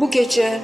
Bu gece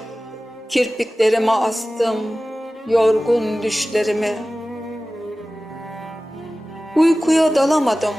kirpiklerime astım yorgun düşlerimi. Uykuya dalamadım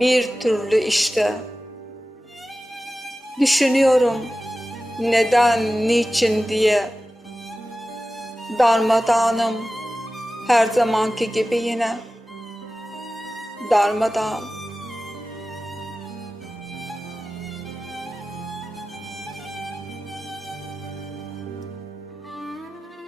bir türlü işte. Düşünüyorum neden, niçin diye. Darmadağınım her zamanki gibi yine. Darmadağın.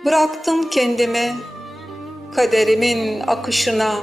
Bıraktım kendimi kaderimin akışına.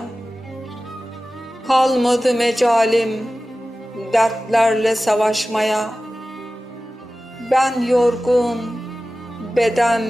Kalmadı mecalim dertlerle savaşmaya. Ben yorgun, beden,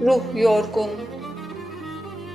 ruh yorgun.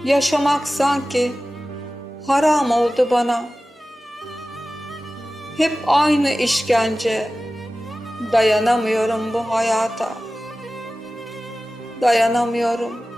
Yaşamak sanki haram oldu bana. Hep aynı işkence. Dayanamıyorum bu hayata. Dayanamıyorum.